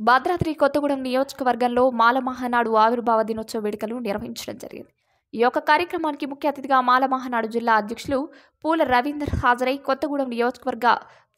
భద్రాద్రి కొత్తగూడెం నియోజకవర్గంలో మాల మహానాడు ఆవిర్భావ దినోత్సవ వేడుకలు నిర్వహించడం జరిగింది. ఈ యొక్క కార్యక్రమానికి ముఖ్య అతిథిగా మాల మహానాడు జిల్లా అధ్యక్షులు పూల రవీందర్ హాజరై కొత్తగూడెం నియోజకవర్గ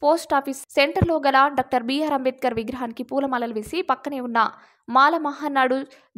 పోస్ట్ ఆఫీస్ సెంటర్లో గల డాక్టర్ బిఆర్ అంబేద్కర్ విగ్రహానికి పూలమాలలు వేసి పక్కనే ఉన్న మాల మహానాడు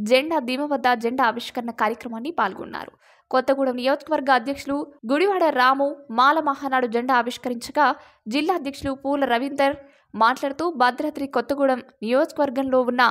జెండా దిమ వద్ద జెండా ఆవిష్కరణ కార్యక్రమాన్ని పాల్గొన్నారు. కొత్తగూడెం నియోజకవర్గ అధ్యక్షులు గుడివాడ రాము మాల మహానాడు జెండా ఆవిష్కరించగా జిల్లా అధ్యక్షులు పూల రవీందర్ మాట్లాడుతూ భద్రాద్రి కొత్తగూడెం నియోజకవర్గంలో ఉన్న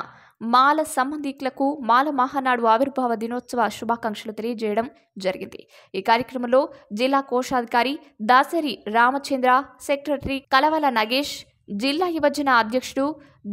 మాల సంబంధికులకు మాల మహానాడు ఆవిర్భావ దినోత్సవ శుభాకాంక్షలు తెలియజేయడం జరిగింది. ఈ కార్యక్రమంలో జిల్లా కోశాధికారి దాసరి రామచంద్ర సెక్రటరీ కలవల నగేష్ జిల్లా యువజన అధ్యక్షుడు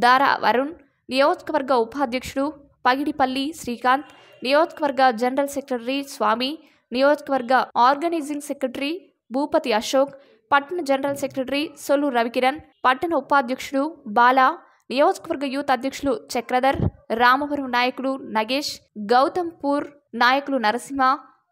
దారా వరుణ్ నియోజకవర్గ ఉపాధ్యక్షుడు పగిడిపల్లి శ్రీకాంత్ నియోజకవర్గ జనరల్ సెక్రటరీ స్వామి నియోజకవర్గ ఆర్గనైజింగ్ సెక్రటరీ భూపతి అశోక్ పట్టణ జనరల్ సెక్రటరీ సొల్లు రవికిరణ్ పట్టణ ఉపాధ్యక్షుడు బాలా నియోజకవర్గ యూత్ అధ్యక్షులు చక్రధర్ రామవరం నాయకులు నగేష్ గౌతంపూర్ నాయకులు నరసింహ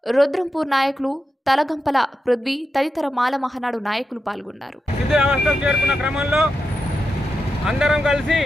రుద్రంపూర్ నాయకులు తలగంపల పృథ్వీ తదితర మాల మహనాడు నాయకులు పాల్గొన్నారు. శిథిలావస్థకు చేరుకున్న క్రమంలో అందరం కలిసి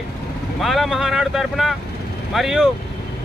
మాల మహానాడు తరపున మరియు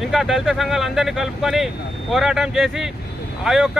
ఇంకా దళిత సంఘాలందరినీ కలుపుకొని పోరాటం చేసి ఆ యొక్క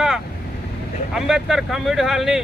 అంబేద్కర్ కమ్యూనిటీ హాల్ని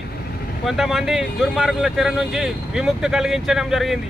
కొంతమంది దుర్మార్గుల చెర నుంచి విముక్తి కలిగించడం జరిగింది.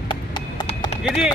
ఇది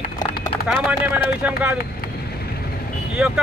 సామాన్యమైన విషయం కాదు. ఈ యొక్క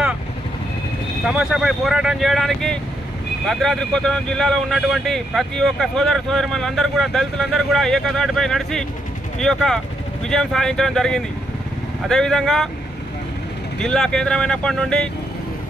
సమస్యపై పోరాటం చేయడానికి భద్రాద్రి కొత్తగూడెం జిల్లాలో ఉన్నటువంటి ప్రతి ఒక్క సోదర సోదరులందరూ కూడా దళితులందరూ కూడా ఏకదాటిపై నడిచి ఈ యొక్క విజయం సాధించడం జరిగింది. అదేవిధంగా జిల్లా కేంద్రమైనప్పటి నుండి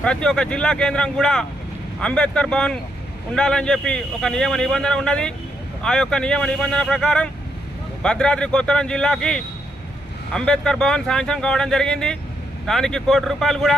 ప్రతి ఒక్క జిల్లా కేంద్రం కూడా అంబేద్కర్ భవన్ ఉండాలని చెప్పి ఒక నియమ నిబంధన ఉన్నది. ఆ యొక్క నియమ నిబంధన ప్రకారం భద్రాద్రి కొత్తగూడెం జిల్లాకి అంబేద్కర్ భవన్ శాంక్షన్ కావడం జరిగింది. దానికి కోటి రూపాయలు కూడా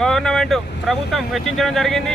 గవర్నమెంట్ ప్రభుత్వం వెచ్చించడం జరిగింది.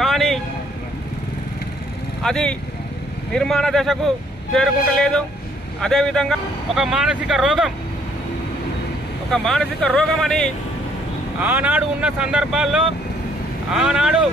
కానీ అది నిర్మాణ దశకు చేరుకుంటలేదు. అదేవిధంగా ఒక మానసిక రోగం ఒక మానసిక రోగం అని ఆనాడు ఉన్న సందర్భాల్లో ఆనాడు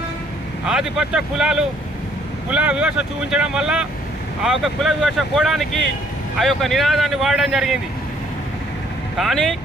ఆధిపత్య కులాలు కుల వివక్ష చూపించడం వల్ల ఆ యొక్క కుల వివక్ష కోవడానికి ఆ యొక్క నినాదాన్ని వాడడం జరిగింది. కానీ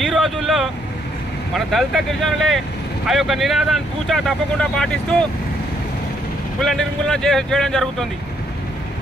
ఈ రోజుల్లో మన దళిత గిరిజనులే ఆ యొక్క నినాదాన్ని తూచా తప్పకుండా పాటిస్తూ కుల నిర్మూలన చే- చేయడం జరుగుతుంది.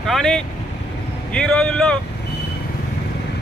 కానీ ఈ రోజుల్లో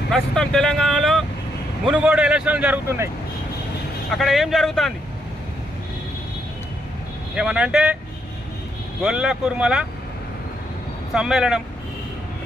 ప్రస్తుతం తెలంగాణలో మునుగోడు ఎలక్షన్లు జరుగుతున్నాయి. అక్కడ ఏం జరుగుతుంది? ఏమనంటే గొల్ల కుర్మల సమ్మేళనం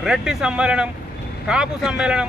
రెడ్డి సమ్మేళనం కాపు సమ్మేళనం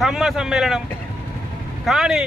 కమ్మ సమ్మేళనం. కానీ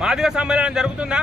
మాదిగ సమ్మేళనం జరుగుతుందా?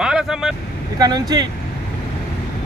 మాల సమ్మేళనం ఇక నుంచి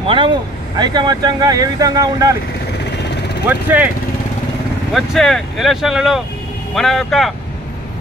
మనము ఐకమత్యంగా ఏ విధంగా ఉండాలి? వచ్చే వచ్చే ఎలక్షన్లలో మన యొక్క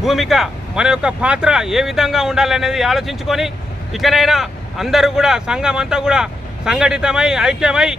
భూమిక మన యొక్క పాత్ర ఏ విధంగా ఉండాలనేది ఆలోచించుకొని ఇకనైనా అందరూ కూడా సంఘం అంతా కూడా సంఘటితమై ఐక్యమై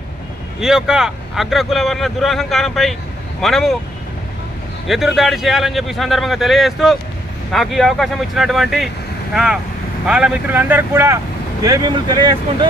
ఈ యొక్క అగ్రకుల వర్ణ దురహంకారంపై మనము ఎదురుదాడి చేయాలని చెప్పి ఈ సందర్భంగా తెలియజేస్తూ నాకు ఈ అవకాశం ఇచ్చినటువంటి నా బాల మిత్రులందరికీ కూడా జేబీములు తెలియజేసుకుంటూ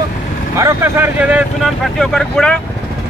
మరొక్కసారి తెలియజేస్తున్నాను ప్రతి ఒక్కరికి కూడా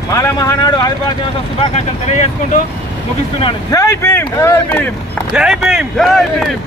మాల మహానాడు ఆవిర్భావ దినోత్సవ శుభాకాంక్షలు తెలియజేసుకుంటూ ముగిస్తున్నాను. జై భీమ్! జై భీమ్! జై భీమ్! జై భీమ్!